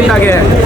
那个。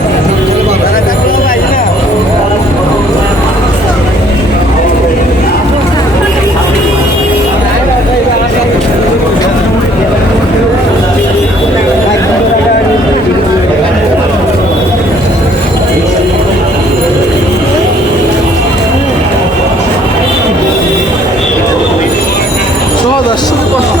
চারশো প্রশ্ন?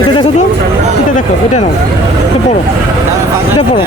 এটা দেখো তো এটা দেখো এটা নাও এটা পড়ো এটা পড়ো।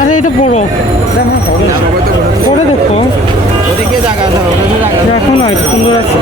আরে এটা পড়ো। পড়ে দেখো। এখন না এটা সুন্দর আছে।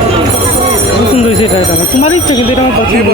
সুন্দর সেটা এটা তোমার ইচ্ছা কিন্তু এটা আমার পছন্দ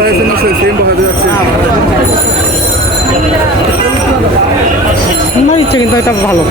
ইচ্ছা কিন্তু এটা ভালো।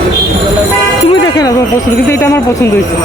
তুমি দেখে না তোমার পছন্দ, কিন্তু এটা আমার পছন্দ হয়েছে।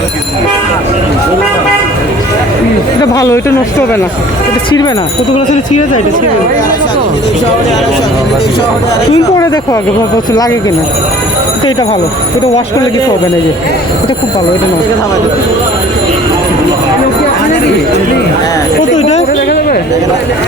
এটা ভালো, এটা নষ্ট হবে না। এটা ছিঁড়বে না। কতগুলো ছেলে ছিঁড়ে যায়, এটা ছিঁড়বে তুমি পরে দেখো আগে পছন্দ লাগে কিনা। এটা এটা ভালো। এটা ওয়াশ করলে কিছু হবে না যে। এটা খুব ভালো, এটা কত এটা?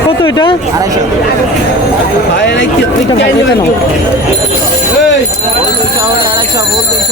কত এটা?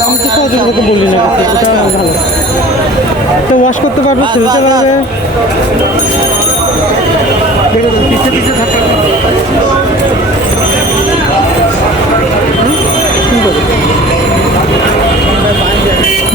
আমি তো বললি না এটা ভালো তো ওয়াশ করতে পারবে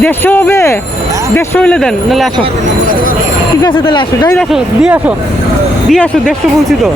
দেড়শো হবে? দেড়শো হইলে দেন, নাহলে আসো। ঠিক আছে, তাহলে আসো। যাই, আসো, দিয়ে আসো। দিয়ে আসো, দেড়শো বলছি তো।